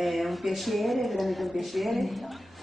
è un piacere, veramente un piacere.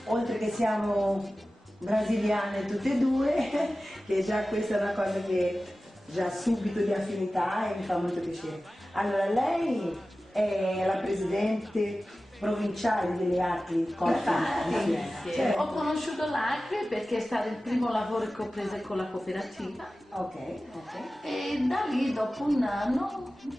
Oltre che siamo brasiliane tutte e due, che già questa è una cosa che già subito di affinità e mi fa molto piacere. Allora, lei è la presidente provinciale delle arti Infatti, Certo. ho conosciuto l'Acre perché è stato il primo lavoro che ho preso con la cooperativa Ok, ok. e da lì dopo un anno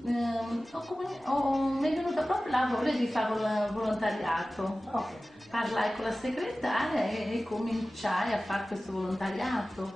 ehm, ho ho- mi è venuta proprio la voglia di fare vol- volontariato. Ok. Parlai con la segretaria e, e cominciai a fare questo volontariato.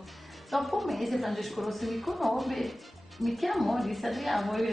Dopo un mese Francesco Rossi mi conobbe, mi chiamò e disse Adriano, voi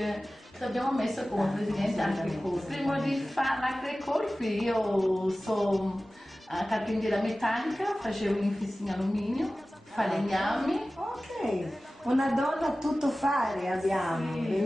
eh, ti abbiamo messo come presidente anche tu. Prima di fare l'Acre Colpi io sono a carpentiera meccanica, facevo gli infissi in alluminio, falegnami. Ok, una donna tutto fare abbiamo, bellissima.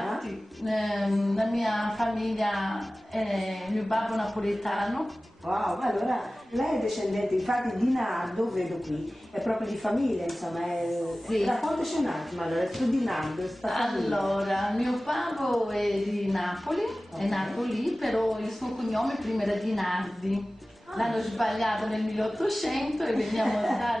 eh? Infatti, ehm, la mia famiglia è mio babbo napoletano, Wow, allora lei è discendente infatti di Nardo, vedo qui, è proprio di famiglia, insomma, è... Sì. raccontaci un attimo, allora, su di Nardo. Allora, mio babbo è di Napoli, è nato lì, però il suo cognome prima era di Nardi. L'hanno sbagliato nel 1800 e veniamo da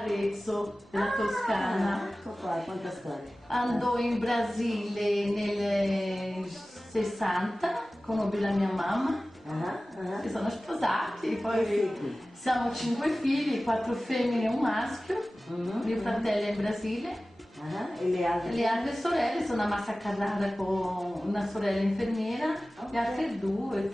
Arezzo, della Toscana. Ah, ecco quanta storia. Andò in Brasile nel 60, conobbe la mia mamma, Ah, ah. che sono sposati, poi siamo cinque figli, quattro femmine e un maschio. Mhm. Mio fratello è in Brasile. Ah, e le altre? Le altre sorelle sono a casata con una sorella infermiera, le altre due,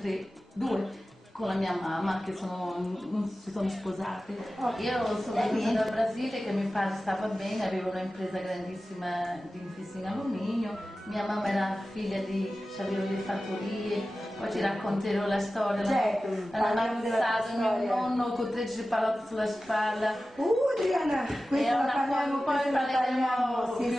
tre, due con la mia mamma che sono- non si sono sposate. Io sono venuta dal Brasile che mio padre stava bene, aveva un'impresa grandissima di infissi in alluminio, mia mamma era figlia di, aveva le fattorie, poi ti racconterò la storia. Certo, Hanno ammazzato mio nonno con 13 pallotte sulla spalla. Uh, Adriana, questa È la una- parliamo, poi parleremo più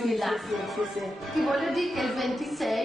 sì, in là. sì, sì, sì, sì. Ti voglio dire che il 26 Mm. di febbraio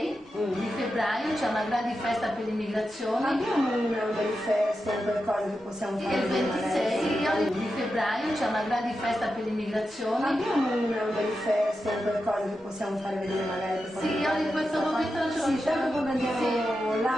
c'è una grande festa per l'immigrazione. Abbiamo una manifesto, qualcosa che possiamo fare. il 26 magari? di febbraio c'è una grande festa per l'immigrazione. Abbiamo una manifesto, qualcosa che possiamo fare vedere magari Sì, io in questo momento non ce l'ho. Sì, tanto quando andiamo Sì. là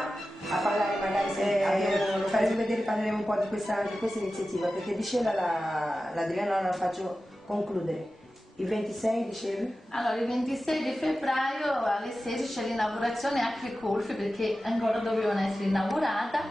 a parlare magari se Eh, abbiamo, faremo vedere, parleremo un po' di questa, di questa iniziativa, perché diceva la, l'Adriana, ora la faccio concludere. Il 26 dicevi? Allora, il 26 di febbraio alle 16 c'è l'inaugurazione anche Colfi perché ancora dovevano essere inaugurata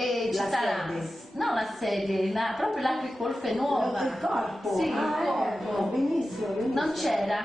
e ci La sarà sede. no la sede, la- proprio l'Acricolf è nuova. Il corpo? Sì, ah, il ecco, corpo. benissimo, benissimo. Non c'era.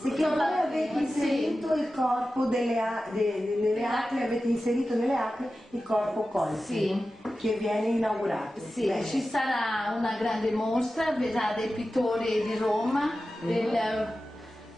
Sì, che voi avete sì. inserito il corpo delle, de- nelle acque, avete inserito nelle acque il corpo colfi Sì. che viene inaugurato. Sì, Bene. ci sarà una grande mostra, verrà dei pittori di Roma, del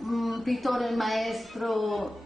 mm, pittore maestro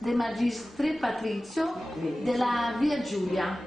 De Magistri Patrizio Benissimo. della Via Giulia.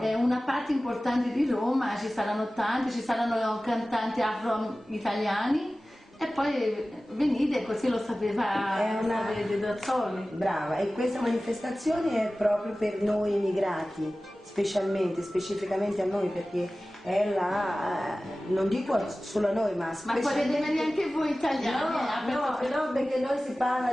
È una parte importante di Roma, ci saranno tanti, ci saranno cantanti afro-italiani e poi venite così lo sapeva È una- lo sapete da soli. Brava, e questa manifestazione è proprio per noi immigrati, specialmente, specificamente a noi, perché è la, eh, non dico solo a noi, ma Ma specialmente... potete venire anche voi italiani, eh, No, no, perché- però perché noi si parla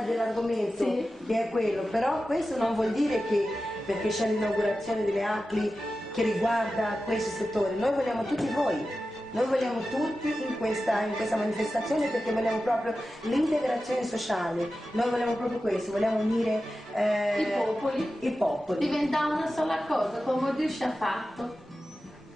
dell'argomento Sì. che è quello, però questo non vuol dire che perché c'è l'inaugurazione delle ACLI che riguarda questo settore, noi vogliamo tutti voi. Noi vogliamo tutti in questa, in questa manifestazione perché vogliamo proprio l'integrazione sociale, noi vogliamo proprio questo, vogliamo unire eh, I popoli. i popoli. diventa una sola cosa, come Dio ci ha fatto.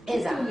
Esatto.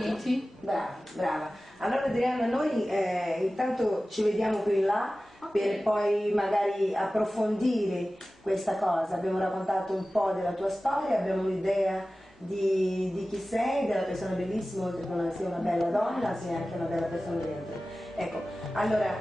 Brava, brava. Allora Adriana, noi eh, intanto ci vediamo più in là Ok. per poi magari approfondire questa cosa. Abbiamo raccontato un po' della tua storia, abbiamo un'idea di, di chi sei, della persona bellissima, oltre che una, sia una bella donna, sia anche una bella persona dentro. Ecco, allora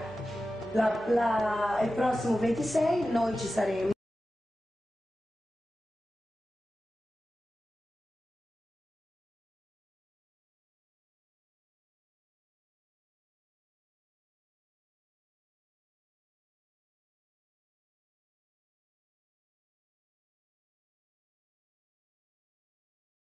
la- la- il prossimo 26 noi ci saremo.